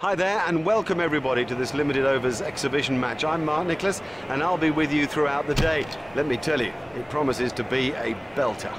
Hi there and welcome everybody to this limited overs exhibition match. I'm Mark Nicholas and I'll be with you throughout the day. Let me tell you, it promises to be a belter.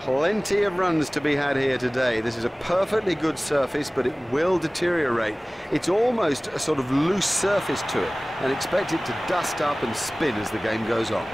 Plenty of runs to be had here today. This is a perfectly good surface, but it will deteriorate. It's almost a sort of loose surface to it, and expect it to dust up and spin as the game goes on.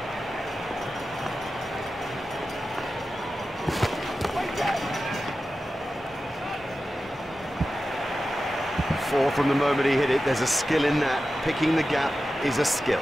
From the moment he hit it. There's a skill in that. Picking the gap is a skill.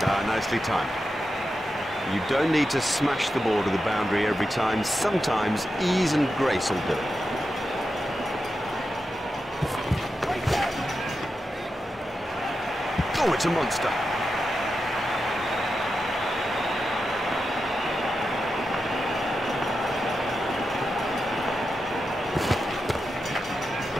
Ah, nicely timed. You don't need to smash the ball to the boundary every time. Sometimes ease and grace will do it. Oh, it's a monster.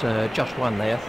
Uh, just one there.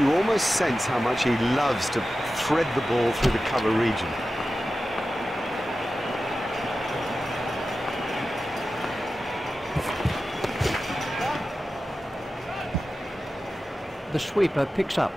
You almost sense how much he loves to thread the ball through the cover region. The sweeper picks up.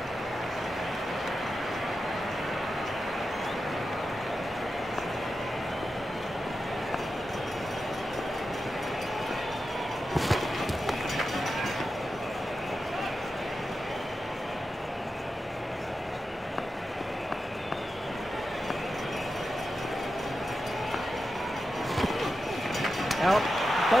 Out. Bowl.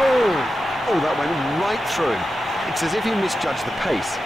Oh, that went right through him. It's as if he misjudged the pace.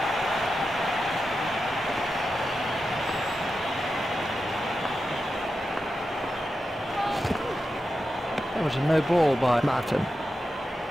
That was a no ball by Martin.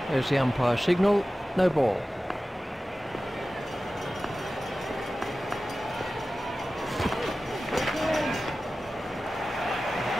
There's the umpire signal. No ball.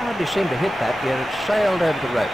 Hardly seemed to hit that, yet it sailed over the ropes.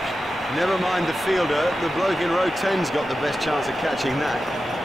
Never mind the fielder, the bloke in row 10's got the best chance of catching that.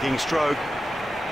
Cracking stroke.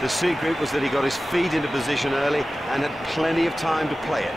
The secret was that he got his feet into position early and had plenty of time to play it.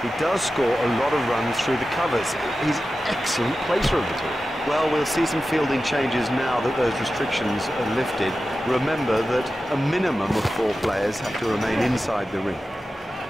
He does score a lot of runs through the covers. He's excellent placer of the two. Well, we'll see some fielding changes now that those restrictions are lifted. Remember that a minimum of four players have to remain inside the ring.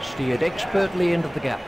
Steered expertly into the gap.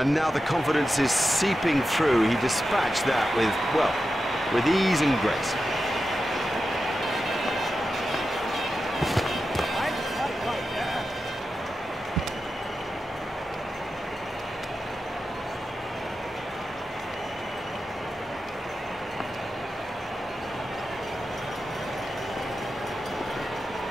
And now the confidence is seeping through. He dispatched that with, well, with ease and grace.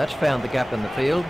That's found the gap in the field.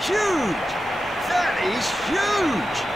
Huge! That is huge!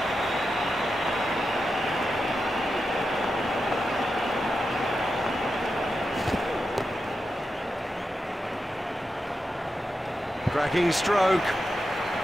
Cracking stroke.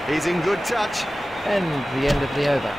He's in good touch. And the end of the over.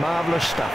Marvellous stuff.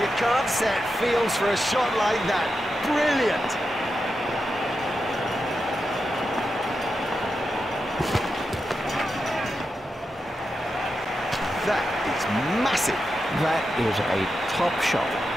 You can't set fields for a shot like that. Brilliant! That is massive. That is a top shot.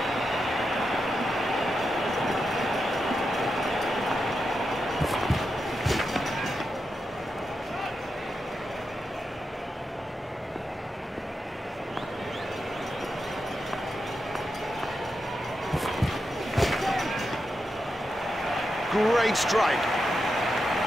Great strike.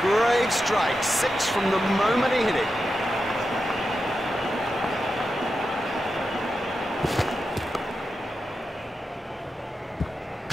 Great strike. Six from the moment he hit it.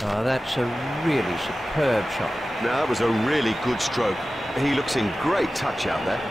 Oh, that's a really superb shot. Now, that was a really good stroke. He looks in great touch out there.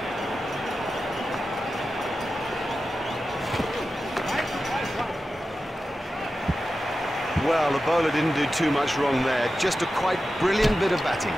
Well, the bowler didn't do too much wrong there. Just a quite brilliant bit of batting.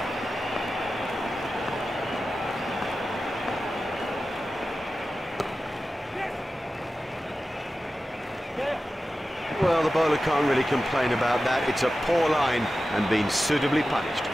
Well, the bowler can't really complain about that. It's a poor line and been suitably punished.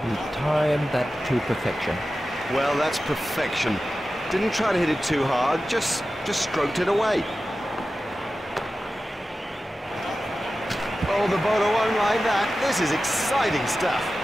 He timed that to perfection. Well, that's perfection. Didn't try to hit it too hard, just, just stroked it away. Oh, the bowler won't like that. This is exciting stuff.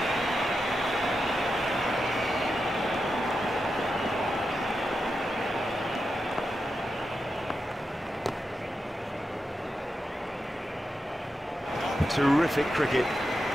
Terrific cricket.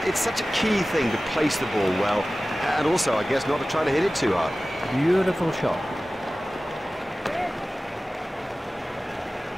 It's such a key thing to place the ball well, and also, I guess, not to try to hit it too hard. Beautiful shot.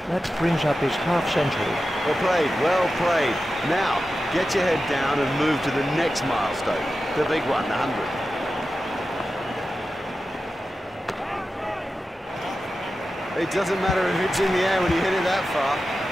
That brings up his half century. Well played, well played. Now, get your head down and move to the next milestone, the big one, the 100. It doesn't matter if it's in the air when you hit it that far.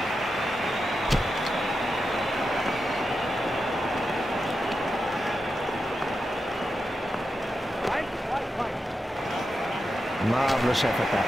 Marvellous effort that.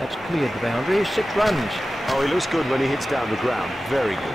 That's cleared the boundary. Six runs. Oh, he looks good when he hits down the ground. Very good.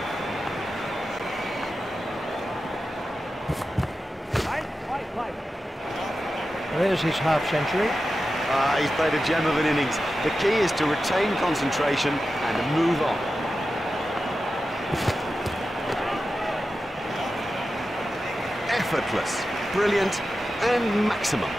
There's his half century. Ah, he's played a gem of an innings. The key is to retain concentration and move on. Effortless, brilliant, and maximum.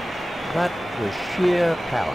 That was sheer power.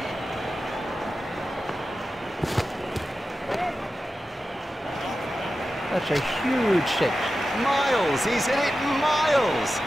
That's a huge six. Miles, he's in it miles.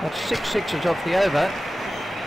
That's six sixes off the over.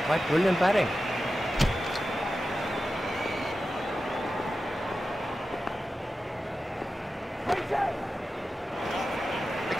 Quite brilliant batting.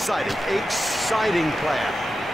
Exciting, exciting player.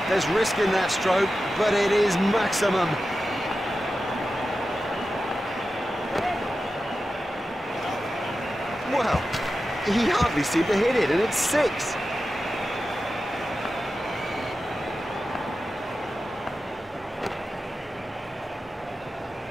There's risk in that stroke, but it is maximum. Well, he hardly seemed to hit it, and it's six.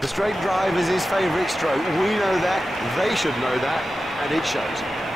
The straight drive is his favourite stroke. We know that, they should know that, and it shows.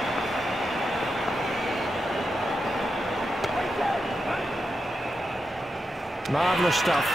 Marvellous stuff.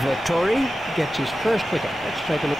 Vettori gets his first wicket. Let's take a look.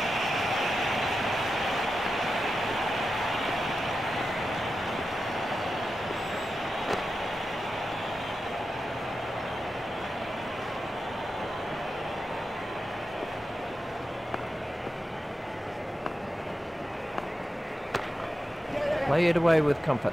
Play it away with comfort.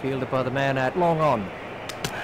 Fielded by the man at long on.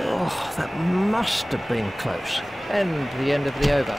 Oh, that must have been close. And the end of the over.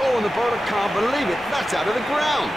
Oh, and the bowler can't believe it. That's out of the ground.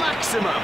Maximum.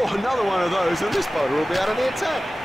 Oh, another one of those, and this bowler will be out of the attack.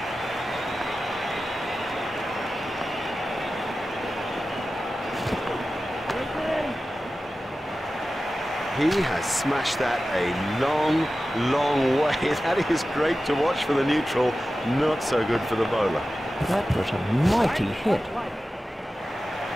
He has smashed that a long, long way. That is great to watch for the neutral, not so good for the bowler. That was a mighty hit.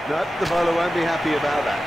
No, the bowler won't be happy about that.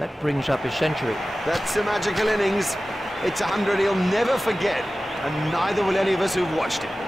That brings up his century. That's a magical innings. It's a hundred he'll never forget, and neither will any of us who've watched it.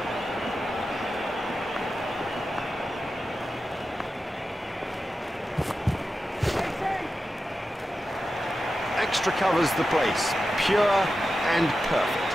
Extra covers the place, pure and perfect.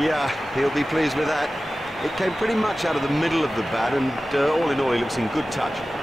Yeah, he'll be pleased with that. It came pretty much out of the middle of the bat, and uh, all in all, he looks in good touch.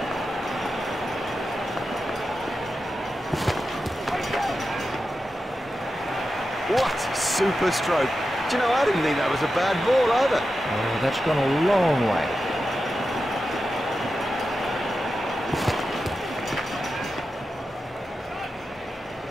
What super stroke. Do you know, I didn't think that was a bad ball either. Oh, that's gone a long way.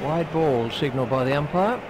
Wide ball signalled by the umpire.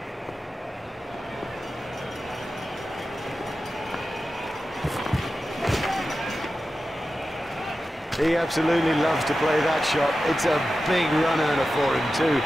He absolutely loves to play that shot. It's a big run earner for him too.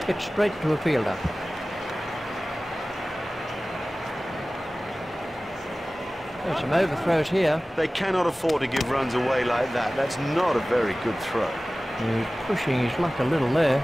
Hit straight to a fielder. There's some overthrows here. They cannot afford to give runs away like that. That's not a very good throw. He's pushing his luck a little there.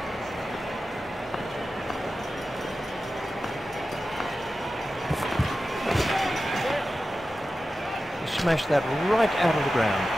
He smashed that right out of the ground.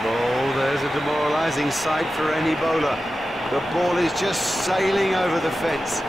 Oh, there's a demoralising sight for any bowler. The ball is just sailing over the fence.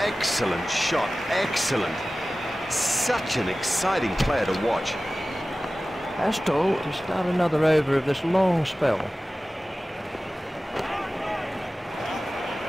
Excellent shot, excellent. Such an exciting player to watch. Astle to start another over of this long spell.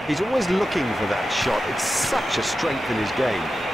He's always looking for that shot. It's such a strength in his game.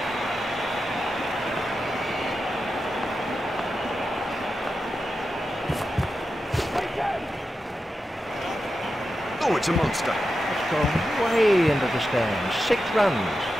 It's a monster. It's gone way into the stands. Six runs.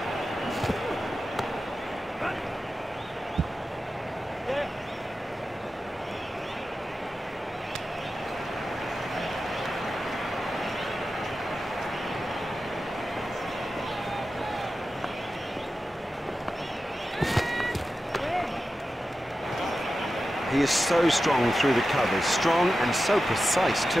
So strong through the covers, strong and so precise too.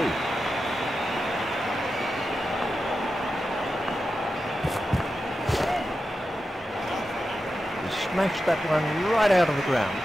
He smashed that one right out of the ground.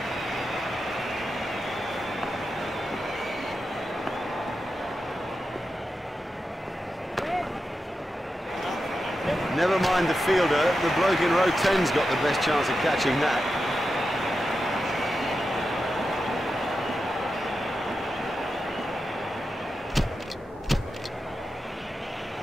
Never mind the fielder, the bloke in row 10's got the best chance of catching that.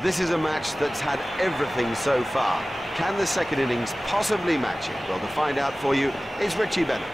This is a match that's had everything so far. Can the second innings possibly match it? Well, to find out for you is Richie Benaud.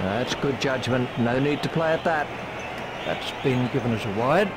That's good judgment. No need to play at that. That's been given as a wide.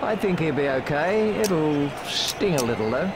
I think he'll be okay. It'll sting a little though.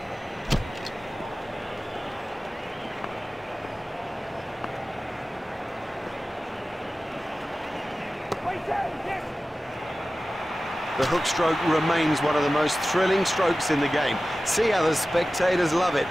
Hook stroke remains one of the most thrilling strokes in the game. See how the spectators love it.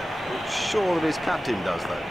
Sure that his captain does, though.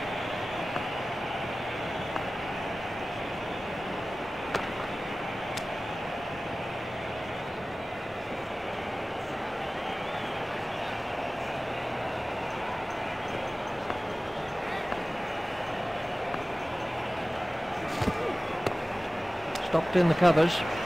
Stopped in the covers.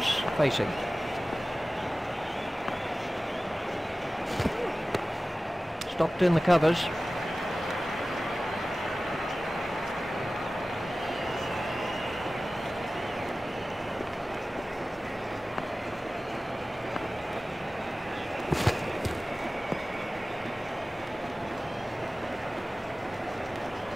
Howes facing. Stopped in the covers.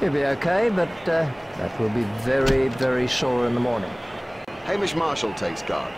He'll be okay, but uh, that will be very, very sore in the morning. Hamish Marshall takes guard.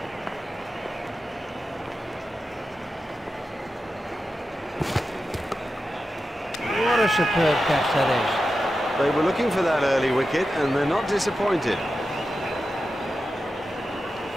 What a superb catch that is. They were looking for that early wicket and they're not disappointed.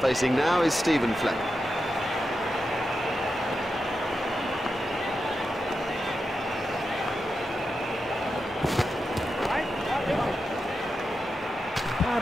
Facing now is Stephen Fleming.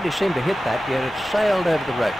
Hardly seemed to hit that, yet it sailed over the ropes.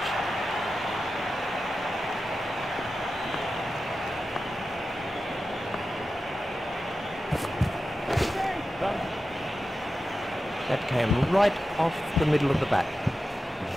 That came right off the middle of the bat.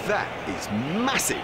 That is massive.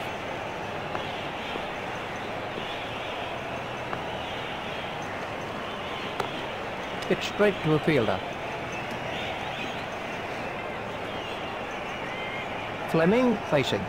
Hit straight to a fielder. Fleming facing.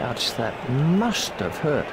Ouch, that must have hurt.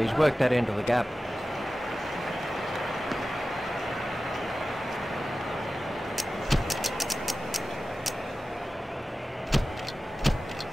He's worked that into the gap.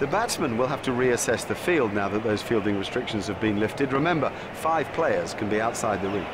The batsman will have to reassess the field now that those fielding restrictions have been lifted. Remember, five players can be outside the ring.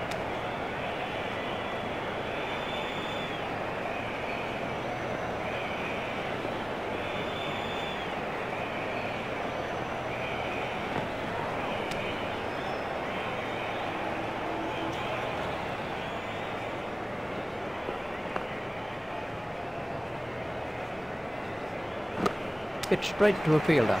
Hit straight to a fielder.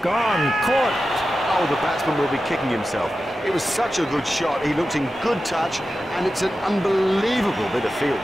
Gone, caught. Oh, the batsman will be kicking himself. It was such a good shot. He looked in good touch, and it's an unbelievable bit of fielding.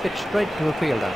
Hit straight to a fielder.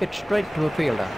Hit straight to a fielder.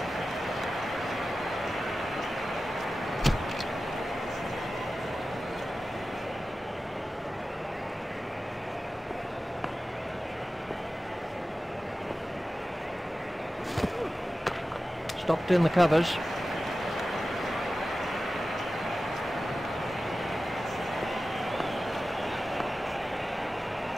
Stopped in the covers.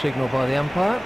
Signalled by the umpire.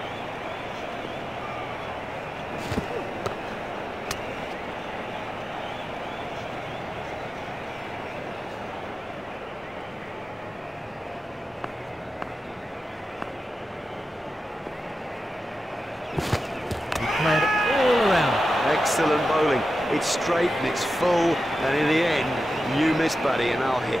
He played it all around. Excellent bowling. It's straight and it's full, and in the end, you miss, buddy, and I'll hit.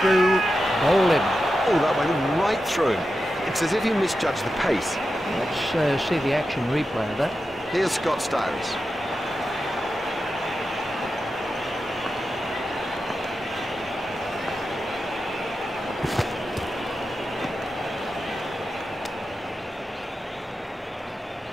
Through. Bowling. Oh, that went right through him. It's as if he misjudged the pace. Let's uh, see the action replay of that. Here's Scott Styris.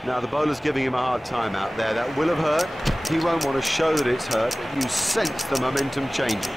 Now the bowler's giving him a hard time out there. That will have hurt. He won't want to show that it's hurt, but you sense the momentum changing.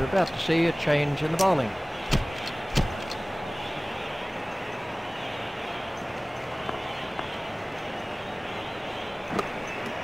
we're about to see a change in the bowling.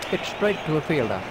Hit straight to a fielder.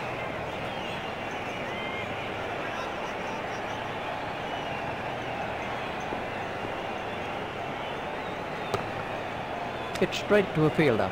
Hit straight to a fielder.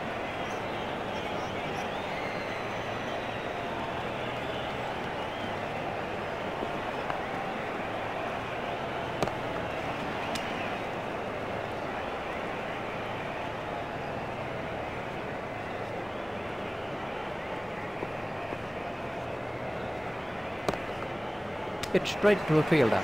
Hit straight to a fielder.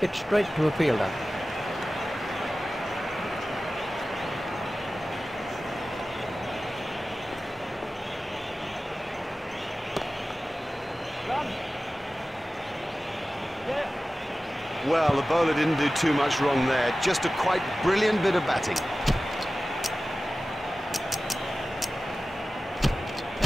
Hit straight to a fielder. Well, the bowler didn't do too much wrong there. Just a quite brilliant bit of batting.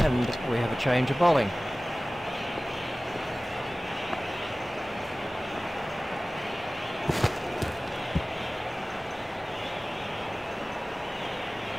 And we have a change of bowling.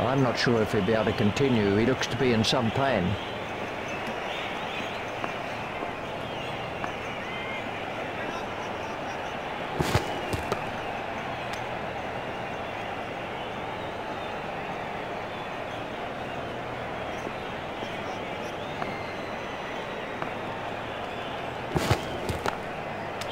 I'm not sure if he'll be able to continue. He looks to be in some pain.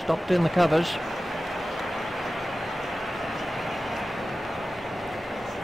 Stopped in the covers.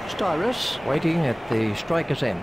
Styris waiting at the striker's end.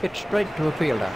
Hit straight to a fielder.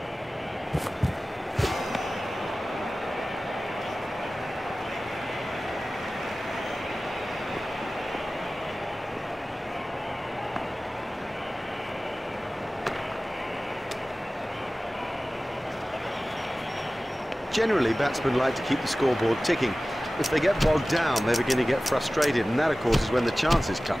Batsmen like to keep the scoreboard ticking. If they get bogged down, they begin to get frustrated, and that, of course, is when the chances come.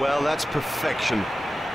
Well, that's perfection.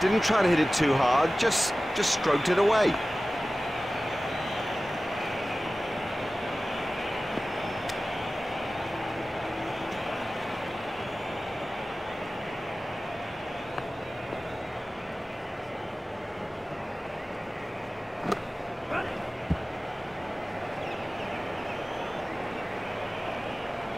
Didn't try to hit it too hard, just, just stroked it away.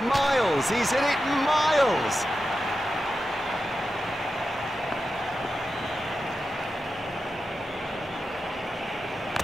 Miles, he's hit it miles.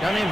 Done him.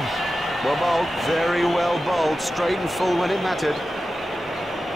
Well bowled, very well bowled, straight and full when it mattered.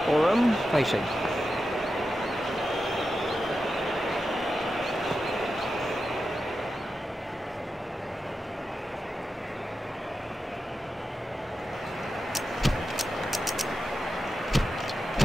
Oram facing.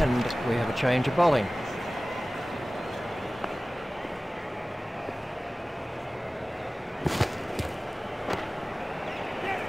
And we have a change of bowling.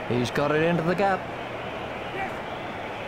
He's got it into the gap.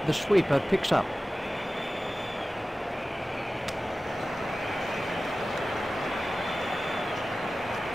The sweeper picks up.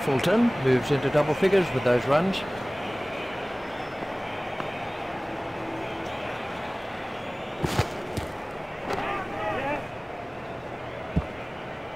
Fulton moves into double figures with those runs.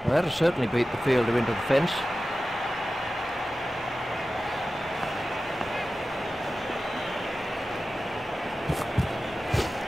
Well, that'll certainly beat the fielder into the fence.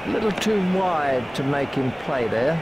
A little too wide to make him play there.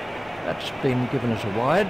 That's been given as a wide.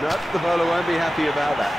No, the bowler won't be happy about that.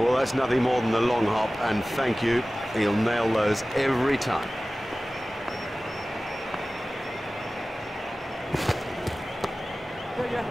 Well, that's nothing more than the long hop, and thank you. He'll nail those every time.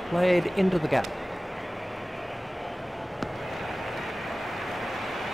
Played into the gap.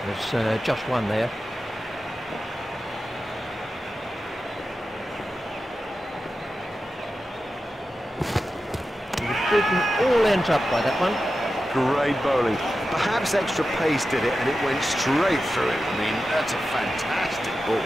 There's uh, just one there. Beaten all ends up by that one. Great bowling. Perhaps extra pace did it, and it went straight through it. I mean, that's a fantastic ball.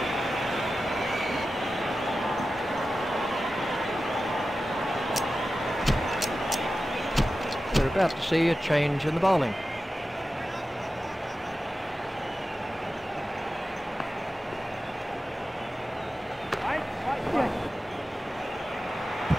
We're about to see a change in the bowling.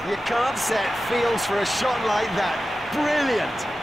You can't set fields for a shot like that. Brilliant!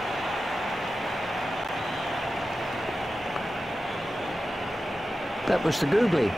That was the googly.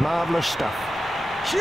Marvellous stuff. Huge!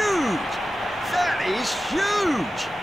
That is huge!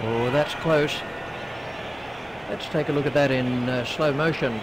Oh, that's close. Let's take a look at that in uh, slow motion. He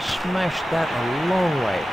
smashed that a long way.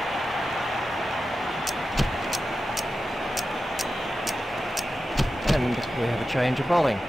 And we have a change of bowling.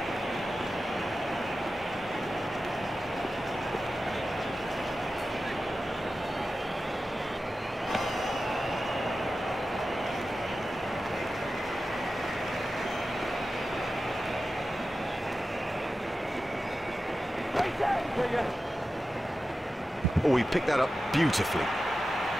Oh, he picked that up beautifully.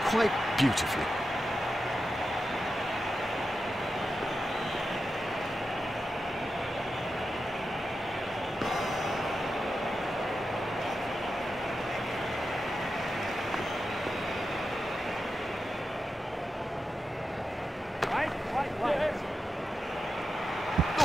Quite beautifully.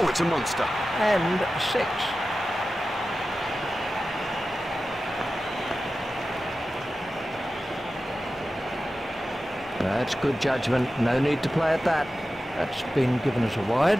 Oh, it's a monster. And six. That's good judgment. No need to play at that. That's been given as a wide.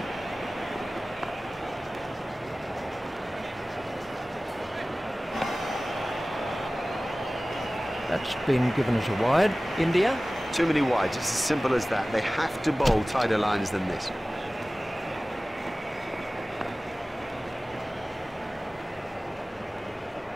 That's been given as a wide. India. Too many wides, it's as simple as that. They have to bowl tighter lines than this.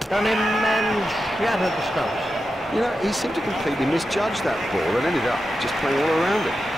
Done him and shattered the stumps. You know, he seemed to completely misjudge that ball and ended up just playing all around it.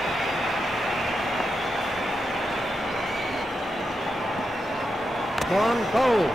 One bowl.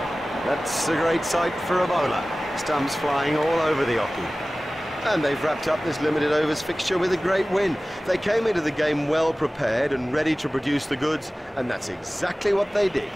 That's a great sight for a bowler. Stumps flying all over the hockey. And they've wrapped up this limited overs fixture with a great win. They came into the game well prepared and ready to produce the goods, and that's exactly what they did.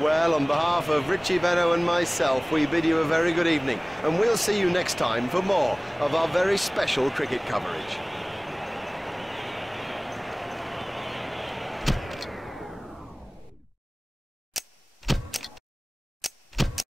Well, on behalf of Richie Benaud and myself, we bid you a very good evening, and we'll see you next time for more of our very special cricket coverage.